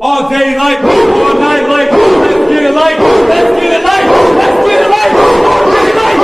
All day light, all night light, let's get it light, let's get it light, let's get it light, all day light.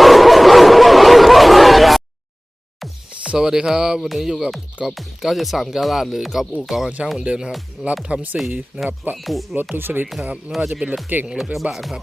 สวัสดีครับ วันนี้อยู่กับก๊อฟ973กาลาดหรือก๊อฟอู่กองช่างเหมือนเดิมนะครับ รับทำสีนะครับ ปะผุรถทุกชนิดนะครับ ไม่ว่าจะเป็นรถเก่ง รถกระบะนะครับ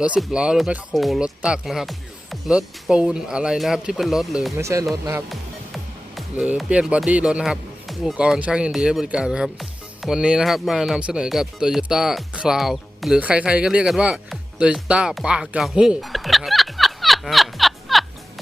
รถสิบล้อ รถแมคโคร รถตักนะครับ รถปูนอะไรนะครับ ที่เป็นรถหรือไม่ใช่รถนะครับ หรือเปลี่ยนบอดี้รถนะครับอุปกรณ์ช่างยินดีให้บริการนะครับ วันนี้นะครับมานำเสนอกับ Toyota Crown หรือใครๆก็เรียกกันว่า Toyota p a g a h u นะครับ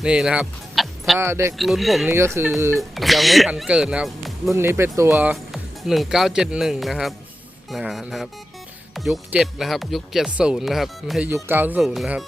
นี่นะครับ ถ้าเด็กรุ่นผมนี่ก็คือยังไม่ทันเกิดนะครับ รุ่นนี้เป็นตัว 1971 นะครับนะนะครับ ยุค 7 นะครับ ยุค 70 นะครับ ไม่ใช่ยุค 90 นะครับ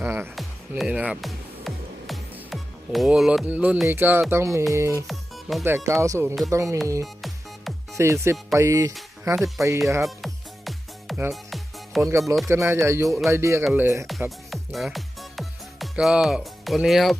อ่า นี่นะครับโอ้รถรุ่นนี้ก็ต้องมีตั้งแต่ 90 ก็ต้องมี 40ปี50ปีอะครับนะครับ คนกับรถก็น่าจะอายุไล่เดียกันเลยครับนะ ก็วันนี้ครับ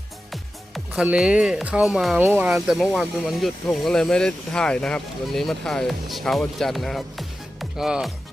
คันนี้เข้ามาเมื่อวานแต่เมื่อวานเป็นวันหยุดผมก็เลยไม่ได้ถ่ายนะครับ วันนี้มาถ่ายเช้าวันจันทร์นะครับ ก็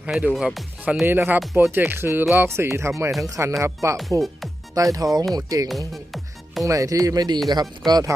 ให้ดูครับคันนี้นะครับโปรเจกต์คือลอกสีทำใหม่ทั้งคันนะครับ ปะผุใต้ท้องหัวเก่งตรงไหนที่ไม่ดีนะครับ ก็ท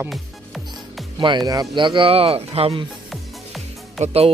ำใหม่นะครับ แล้วก็ทำ ประตู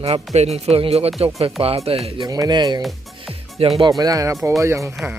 นะครับเป็นเฟืองยกกระจกไฟฟ้าแต่ยังไม่แน่ยังยังบอกไม่ได้นะครับ เพราะว่ายังหา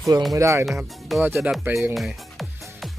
เฟืองไม่ได้นะครับว่าจะดัดไปยังไง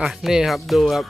อะนี่ครับดูครับ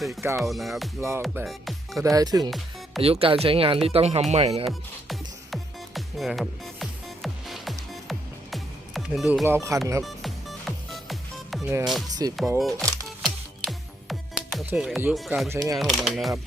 สีเก่านะครับ ลอกแต่ก็ได้ถึงอายุการใช้งานที่ต้องทำใหม่นะครับนะครับเดี๋ยวดูรอบคันครับนี่ครับสีโป๊ะก็ถึงอายุการใช้งานของมันนะครับ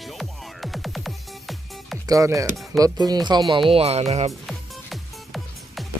ก็เนี่ยรถเพิ่งเข้ามาเมื่อวานนะครับ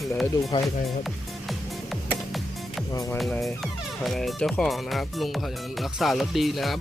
เดี๋ยวดูภายในครับมาภายในภายในเจ้าของนะครับ ลุงเขาอยังรักษารถดีนะครับ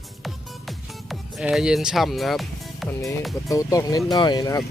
แอร์เย็นฉ่ำนะครับคันนี้ประตูตกนิดหน่อยนะครับ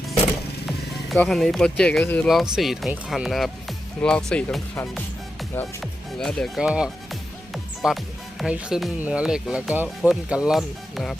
ก็คันนี้โปรเจกต์ก็คือลอกสีทั้งคันนะครับลอกสีทั้งคันนะครับแล้วเดี๋ยวก็ปัดให้ขึ้นเนื้อเหล็กแล้วก็พ่นกันล่อนนะครับ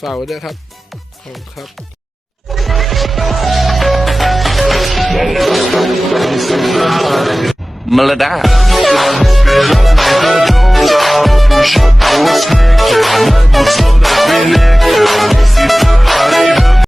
เสาด้วยครับ ขอบครับมลดา